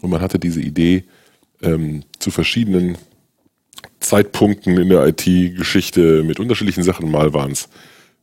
Und man hatte diese Idee, ähm, zu verschiedenen Zeitpunkten in der IT-Geschichte mit unterschiedlichen Sachen. Mal waren es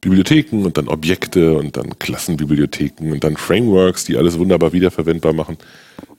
Bibliotheken und dann Objekte und dann Klassenbibliotheken und dann Frameworks, die alles wunderbar wiederverwendbar machen.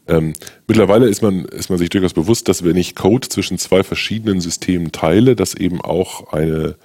Ähm, mittlerweile ist man, ist man sich durchaus bewusst, dass wenn ich Code zwischen zwei verschiedenen Systemen teile, das eben auch eine,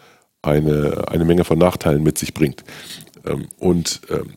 eine, eine Menge von Nachteilen mit sich bringt. Ähm, und ähm,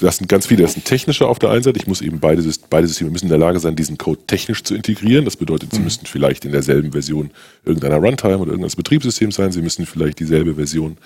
das sind ganz viele, das sind technische auf der einen Seite. Ich muss eben beide, beide Systeme müssen in der Lage sein, diesen Code technisch zu integrieren. Das bedeutet, sie mhm. müssten vielleicht in derselben Version irgendeiner Runtime oder irgendeines Betriebssystems sein. Sie müssen vielleicht dieselbe Version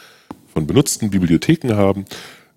von benutzten Bibliotheken haben.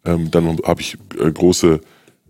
Ähm, dann habe ich äh, große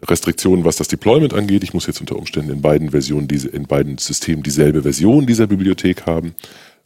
Restriktionen, was das Deployment angeht. Ich muss jetzt unter Umständen in beiden Versionen, diese, in beiden Systemen dieselbe Version dieser Bibliothek haben.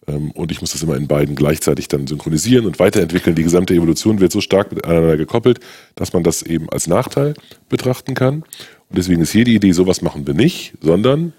Ähm, und ich muss das immer in beiden gleichzeitig dann synchronisieren und weiterentwickeln. Die gesamte Evolution wird so stark miteinander gekoppelt, dass man das eben als Nachteil betrachten kann. Und deswegen ist hier die Idee, sowas machen wir nicht, sondern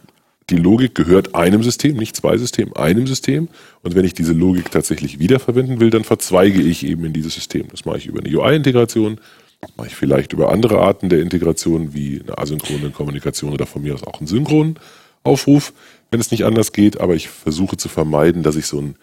die Logik gehört einem System, nicht zwei Systemen, einem System. Und wenn ich diese Logik tatsächlich wiederverwenden will, dann verzweige ich eben in dieses System. Das mache ich über eine UI-Integration, das mache ich vielleicht über andere Arten der Integration, wie eine asynchrone Kommunikation oder von mir aus auch einen synchronen Aufruf, wenn es nicht anders geht. Aber ich versuche zu vermeiden, dass ich so, einen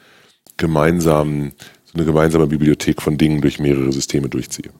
gemeinsamen, so eine gemeinsame Bibliothek von Dingen durch mehrere Systeme durchziehe.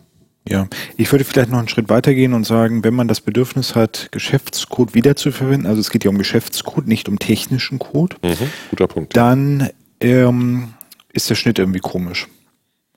Ja, ich würde vielleicht noch einen Schritt weitergehen und sagen, wenn man das Bedürfnis hat, Geschäftscode wiederzuverwenden, also es geht ja um Geschäftscode, nicht um technischen Code, mhm, guter Punkt. dann ähm, ist der Schnitt irgendwie komisch.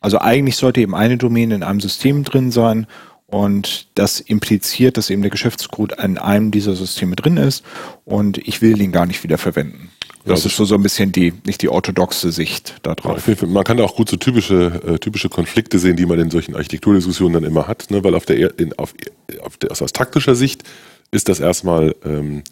Also eigentlich sollte eben eine Domäne in einem System drin sein und das impliziert, dass eben der Geschäftscode in einem dieser Systeme drin ist und ich will den gar nicht wieder verwenden. Das ist so, so ein bisschen die, nicht die orthodoxe Sicht darauf. Man kann da auch gut so typische, äh, typische Konflikte sehen, die man in solchen Architekturdiskussionen dann immer hat, ne? weil auf der, in, auf, auf der, aus taktischer Sicht ist das erstmal ähm,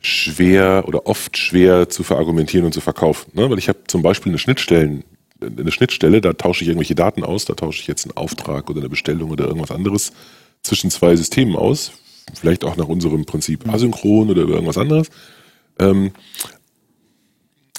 schwer oder oft schwer zu verargumentieren und zu verkaufen. Ne? Weil ich habe zum Beispiel eine Schnittstellen, eine Schnittstelle, da tausche ich irgendwelche Daten aus, da tausche ich jetzt einen Auftrag oder eine Bestellung oder irgendwas anderes zwischen zwei Systemen aus, vielleicht auch nach unserem Prinzip asynchron oder irgendwas anderes. Ähm,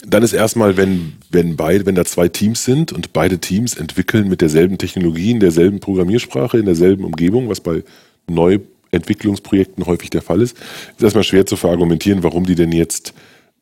dann ist erstmal, wenn, wenn beide, wenn da zwei Teams sind und beide Teams entwickeln mit derselben Technologie, in derselben Programmiersprache, in derselben Umgebung, was bei Neuentwicklungsprojekten häufig der Fall ist, ist erstmal schwer zu verargumentieren, warum die denn jetzt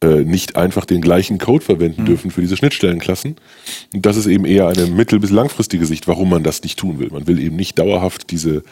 äh, nicht einfach den gleichen Code verwenden mhm. dürfen für diese Schnittstellenklassen. Und das ist eben eher eine mittel- bis langfristige Sicht, warum man das nicht tun will. Man will eben nicht dauerhaft diese,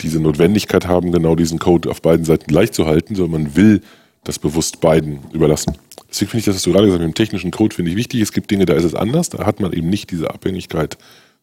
diese Notwendigkeit haben, genau diesen Code auf beiden Seiten gleich zu halten, sondern man will das bewusst beiden überlassen. Deswegen finde ich das, was du gerade gesagt hast, mit dem technischen Code finde ich wichtig. Es gibt Dinge, da ist es anders. Da hat man eben nicht diese Abhängigkeit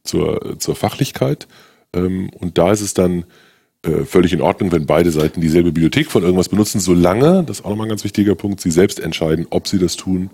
zur, zur Fachlichkeit. Ähm, und da ist es dann äh, völlig in Ordnung, wenn beide Seiten dieselbe Bibliothek von irgendwas benutzen, solange, das ist auch nochmal ein ganz wichtiger Punkt, sie selbst entscheiden, ob sie das tun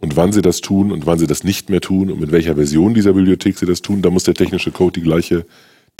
und wann sie das tun und wann sie das nicht mehr tun und mit welcher Version dieser Bibliothek sie das tun. Da muss der technische Code die gleiche,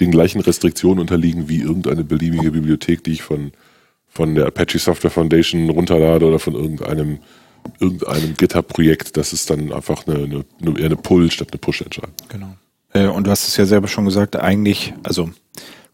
den gleichen Restriktionen unterliegen wie irgendeine beliebige Bibliothek, die ich von, von der Apache Software Foundation runterlade oder von irgendeinem irgendeinem GitHub-Projekt, das ist dann einfach eine, eine, eher eine Pull statt eine Push-Entscheidung. Genau. Äh, und du hast es ja selber schon gesagt, eigentlich, also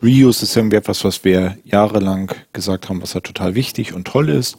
Reuse ist irgendwie etwas, was wir jahrelang gesagt haben, was ja total wichtig und toll ist.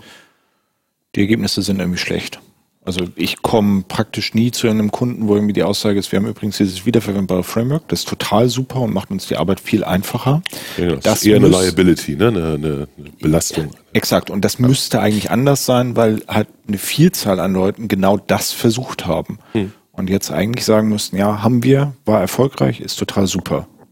Die Ergebnisse sind irgendwie schlecht. Also ich komme praktisch nie zu einem Kunden, wo irgendwie die Aussage ist, wir haben übrigens dieses wiederverwendbare Framework, das ist total super und macht uns die Arbeit viel einfacher. Ja, das, das ist eher eine Liability, ne? eine, eine Belastung. Exakt, und das ja. müsste eigentlich anders sein, weil halt eine Vielzahl an Leuten genau das versucht haben. Hm. Und jetzt eigentlich sagen müssten, ja, haben wir, war erfolgreich, ist total super.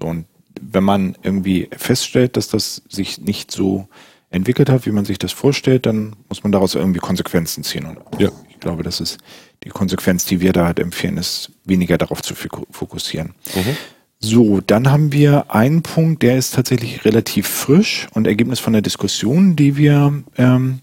So, und wenn man irgendwie feststellt, dass das sich nicht so entwickelt hat, wie man sich das vorstellt, dann muss man daraus irgendwie Konsequenzen ziehen. Und ja. ich glaube, das ist die Konsequenz, die wir da halt empfehlen, ist weniger darauf zu fokussieren. Mhm. So, dann haben wir einen Punkt, der ist tatsächlich relativ frisch und Ergebnis von der Diskussion, die wir ähm,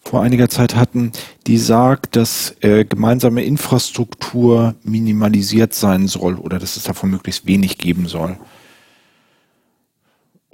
vor einiger Zeit hatten, die sagt, dass äh, gemeinsame Infrastruktur minimalisiert sein soll oder dass es davon möglichst wenig geben soll.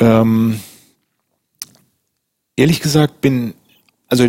Ähm, ehrlich gesagt bin, also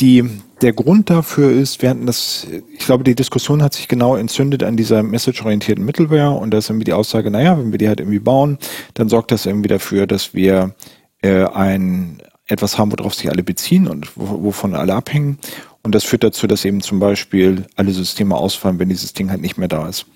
die, der Grund dafür ist, wir hatten das, ich glaube, die Diskussion hat sich genau entzündet an dieser message-orientierten Middleware und da ist irgendwie die Aussage, naja, wenn wir die halt irgendwie bauen, dann sorgt das irgendwie dafür, dass wir äh, ein etwas haben, worauf sich alle beziehen und wovon alle abhängen. Und das führt dazu, dass eben zum Beispiel alle Systeme ausfallen, wenn dieses Ding halt nicht mehr da ist.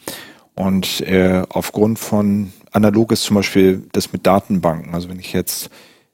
Und äh, aufgrund von analog ist zum Beispiel das mit Datenbanken. Also wenn ich jetzt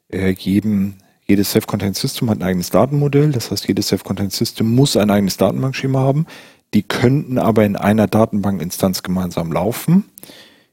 äh, jedem jedes Self-Contained System hat ein eigenes Datenmodell. Das heißt, jedes Self-Contained System muss ein eigenes Datenbankschema haben. Die könnten aber in einer Datenbankinstanz gemeinsam laufen.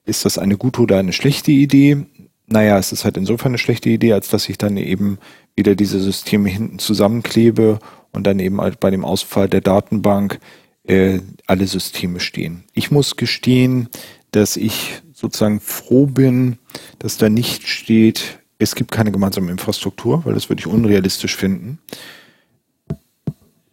Ist das eine gute oder eine schlechte Idee? Naja, es ist halt insofern eine schlechte Idee, als dass ich dann eben wieder diese Systeme hinten zusammenklebe und dann eben halt bei dem Ausfall der Datenbank äh, alle Systeme stehen. Ich muss gestehen, dass ich sozusagen froh bin, dass da nicht steht, es gibt keine gemeinsame Infrastruktur, weil das würde ich unrealistisch finden.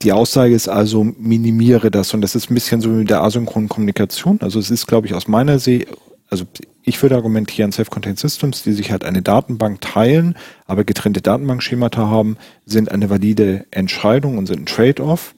Die Aussage ist also, minimiere das. Und das ist ein bisschen so wie mit der asynchronen Kommunikation. Also es ist, glaube ich, aus meiner Sicht, also ich würde argumentieren, Self-Contained Systems, die sich halt eine Datenbank teilen, aber getrennte Datenbankschemata haben, sind eine valide Entscheidung und sind ein Trade-off,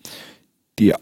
die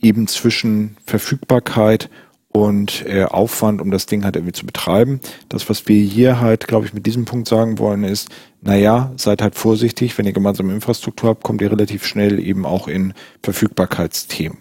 eben zwischen Verfügbarkeit und äh, Aufwand, um das Ding halt irgendwie zu betreiben. Das, was wir hier halt, glaube ich, mit diesem Punkt sagen wollen, ist, naja, seid halt vorsichtig, wenn ihr gemeinsame Infrastruktur habt, kommt ihr relativ schnell eben auch in Verfügbarkeitsthemen.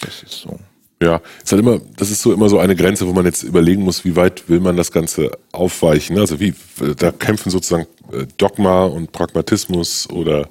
Das ist so. Ja, ist halt immer, das ist so immer so eine Grenze, wo man jetzt überlegen muss, wie weit will man das Ganze aufweichen. Also wie, da kämpfen sozusagen äh, Dogma und Pragmatismus oder,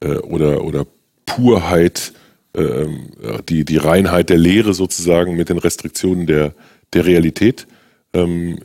äh, oder, oder Purheit die, die Reinheit der Lehre sozusagen mit den Restriktionen der, der Realität. Ähm,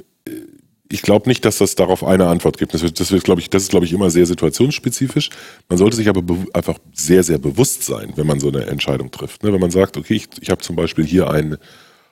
ich glaube nicht, dass das darauf eine Antwort gibt. Das, wird, das, wird, ich, das ist, glaube ich, immer sehr situationsspezifisch. Man sollte sich aber einfach sehr, sehr bewusst sein, wenn man so eine Entscheidung trifft. Ne? Wenn man sagt, okay, ich, ich habe zum Beispiel hier einen,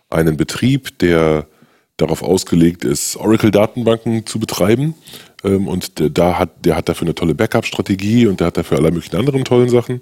einen Betrieb, der darauf ausgelegt ist, Oracle-Datenbanken zu betreiben. Ähm, und der, da hat, der hat dafür eine tolle Backup-Strategie und der hat dafür alle möglichen anderen tollen Sachen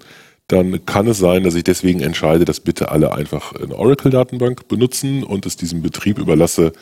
dann kann es sein, dass ich deswegen entscheide, dass bitte alle einfach eine Oracle-Datenbank benutzen und es diesem Betrieb überlasse,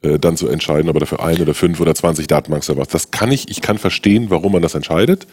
äh, dann zu entscheiden, ob er dafür ein oder fünf oder zwanzig Datenbankserver Das kann ich, ich kann verstehen, warum man das entscheidet.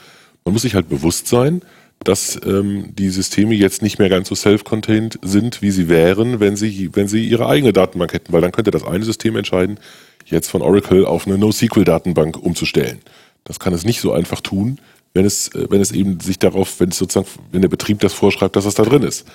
Man muss sich halt bewusst sein, dass ähm, die Systeme jetzt nicht mehr ganz so self-contained sind, wie sie wären, wenn sie, wenn sie ihre eigene Datenbank hätten, weil dann könnte das eine System entscheiden, jetzt von Oracle auf eine NoSQL-Datenbank umzustellen. Das kann es nicht so einfach tun, wenn es, äh, wenn es eben sich darauf, wenn es sozusagen, wenn der Betrieb das vorschreibt, dass es da drin ist.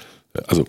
Also,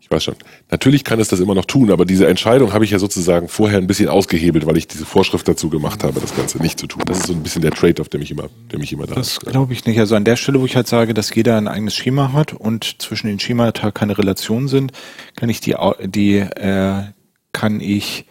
ich weiß schon. Natürlich kann es das immer noch tun, aber diese Entscheidung habe ich ja sozusagen vorher ein bisschen ausgehebelt, weil ich diese Vorschrift dazu gemacht habe, das Ganze nicht zu tun. Das ist so ein bisschen der Trade-off, der mich immer, der mich immer da Das glaube ich nicht. Also an der Stelle, wo ich halt sage, dass jeder ein eigenes Schema hat und zwischen den Schemata keine Relationen sind, kann ich die, die, äh, kann ich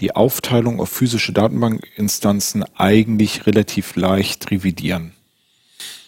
die Aufteilung auf physische Datenbankinstanzen eigentlich relativ leicht revidieren.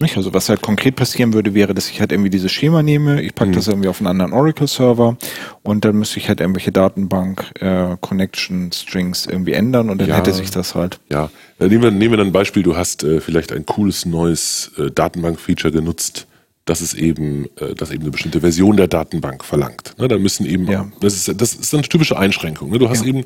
Nicht? Also was halt konkret passieren würde, wäre, dass ich halt irgendwie dieses Schema nehme, ich packe mhm. das irgendwie auf einen anderen Oracle-Server und dann müsste ich halt irgendwelche Datenbank-Connection-Strings äh, irgendwie ändern und dann ja, hätte sich das halt. Ja, äh, nehmen wir, nehmen wir dann ein Beispiel, du hast äh, vielleicht ein cooles neues äh, Datenbank-Feature genutzt, das es eben, äh, das eben eine bestimmte Version der Datenbank verlangt. Ne, da müssen eben, ja. das, ist, das ist eine typische Einschränkung. Ne? Du hast ja. eben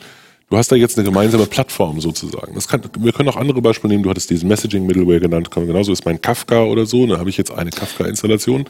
Du hast da jetzt eine gemeinsame Plattform sozusagen. Das kann, wir können auch andere Beispiele nehmen. Du hattest diesen Messaging Middleware genannt. Genauso ist mein Kafka oder so. Da habe ich jetzt eine Kafka-Installation,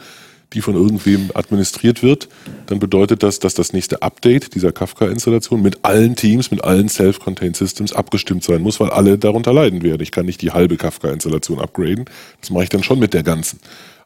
die von irgendwem administriert wird. Dann bedeutet das, dass das nächste Update dieser Kafka-Installation mit allen Teams, mit allen Self-Contained Systems abgestimmt sein muss, weil alle darunter leiden werden. Ich kann nicht die halbe Kafka-Installation upgraden. Das mache ich dann schon mit der ganzen.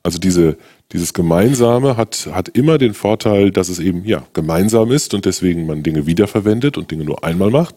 Also diese, dieses Gemeinsame hat, hat immer den Vorteil, dass es eben ja gemeinsam ist und deswegen man Dinge wiederverwendet und Dinge nur einmal macht.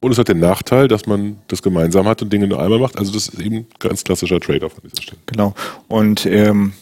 Und es hat den Nachteil, dass man das gemeinsam hat und Dinge nur einmal macht. Also das ist eben ganz klassischer Trade-off an dieser Stelle. Genau. Und ähm,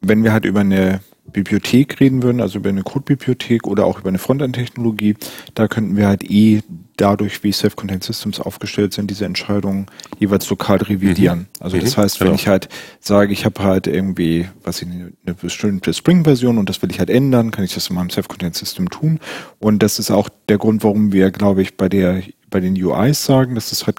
wenn wir halt über eine Bibliothek reden würden, also über eine Codebibliothek oder auch über eine Frontend-Technologie, da könnten wir halt eh dadurch, wie Self-Contained Systems aufgestellt sind, diese Entscheidungen jeweils lokal revidieren. Mhm. Also das mhm. heißt, wenn genau. ich halt sage, ich habe halt irgendwie, was ich eine bestimmte Spring-Version und das will ich halt ändern, kann ich das in meinem Self-Contained System tun. Und das ist auch der Grund, warum wir, glaube ich, bei der bei den UIs sagen, dass es halt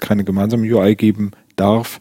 keine gemeinsame UI geben darf,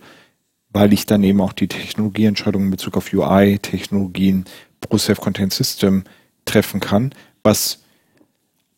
weil ich dann eben auch die Technologieentscheidungen in Bezug auf UI-Technologien pro Self-Contained System treffen kann, was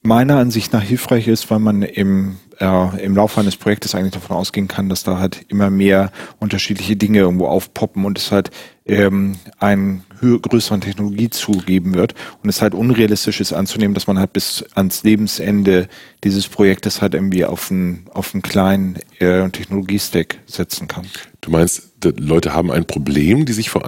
meiner Ansicht nach hilfreich ist, weil man im, äh, im Laufe eines Projektes eigentlich davon ausgehen kann, dass da halt immer mehr unterschiedliche Dinge irgendwo aufpoppen und es halt ähm, einen größeren Technologiezug geben wird und es halt unrealistisch ist anzunehmen, dass man halt bis ans Lebensende dieses Projektes halt irgendwie auf einen, auf einen kleinen äh, Technologiestack setzen kann. Du meinst, Leute haben ein Problem, die sich vor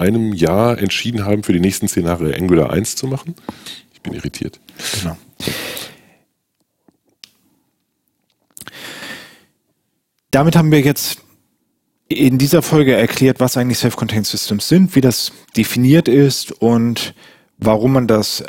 einem Jahr entschieden haben, für die nächsten zehn Jahre Angular 1 zu machen? Ich bin irritiert. Genau. Damit haben wir jetzt in dieser Folge erklärt, was eigentlich Self-Contained Systems sind, wie das definiert ist und warum man das,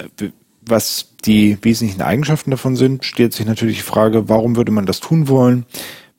was die wesentlichen Eigenschaften davon sind, stellt sich natürlich die Frage, warum würde man das tun wollen?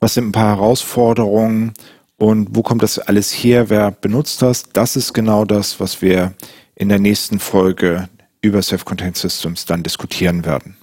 Was sind ein paar Herausforderungen und wo kommt das alles her? Wer benutzt das? Das ist genau das, was wir in der nächsten Folge über Self-Contained Systems dann diskutieren werden.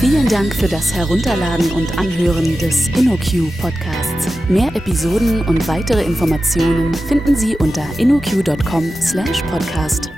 Vielen Dank für das Herunterladen und Anhören des InnoQ Podcasts. Mehr Episoden und weitere Informationen finden Sie unter innoq.com/podcast.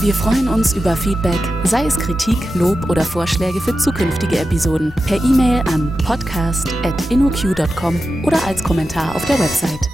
Wir freuen uns über Feedback, sei es Kritik, Lob oder Vorschläge für zukünftige Episoden, per E-Mail an podcast@innoq.com oder als Kommentar auf der Website.